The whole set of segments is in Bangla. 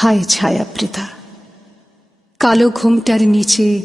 হায় ছায়াপ্রেতা কালো ঘুমটার নিচে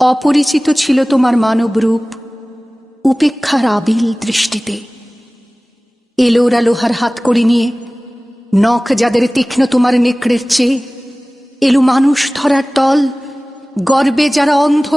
অপরিচিত ছিল তোমার মানব রূপ উপেক্ষার আবিল দৃষ্টিতে। এলোরা লোহার হাত করে নিয়ে, নখ যাদের তীক্ষ্ণ তোমার নেকড়ের চেয়ে, এলু মানুষ ধরার তল গর্বে যারা অন্ধ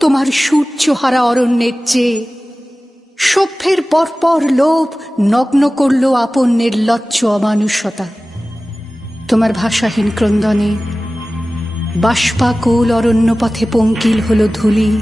তোমার সূর্য হারা অরণ্যের চেয়ে। সভ্যের পরপর লোভ নগ্ন করল আপন নির্লজ্জ অমানুষতা। তোমার ভাষাহীন ক্রন্দনে। বাষ্পাকুল অরণ্য পথে পঙ্কিল হল ধুলি।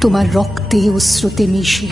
তোমার রক্তে অশ্রুতে মিশে।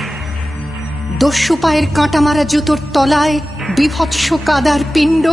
দস্যু পায়ের কাঁটা মারা জুতোর তলায় বিভৎস কাদার পিণ্ড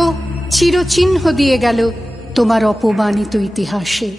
চিরচিহ্ন দিয়ে গেল তোমার অপমানিত ইতিহাসে।